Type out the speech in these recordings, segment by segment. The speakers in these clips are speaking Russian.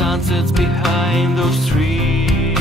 sunsets behind those trees.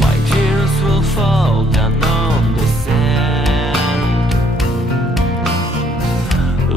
My tears will fall down on the sand.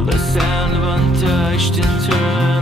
The sand untouched and turned.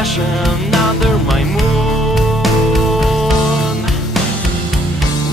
Passion under my moon.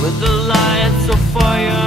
With the lights of fire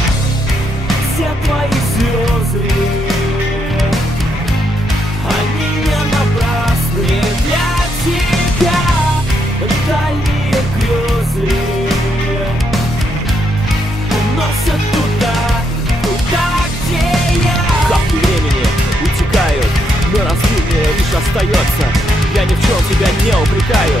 остается Я ни в чем тебя не упрекаю.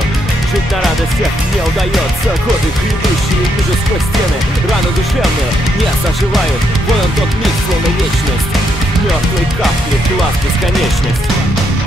Жить на радостях не удается Годы грядущие вижу сквозь стены. Раны душевные не заживают Вон он тот миг, словно вечность. Мертвые капли, глаз бесконечность.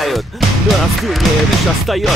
Утекают, но растущее лишь остается.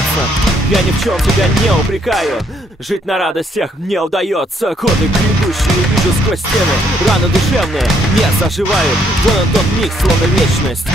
Я ни в чем тебя не упрекаю, жить на радостях мне удается. Коды грядущие вижу сквозь стены, раны душевные не заживают. Вон он тот миг, словно вечность.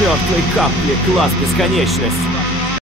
Мертвые капли, глаз бесконечность.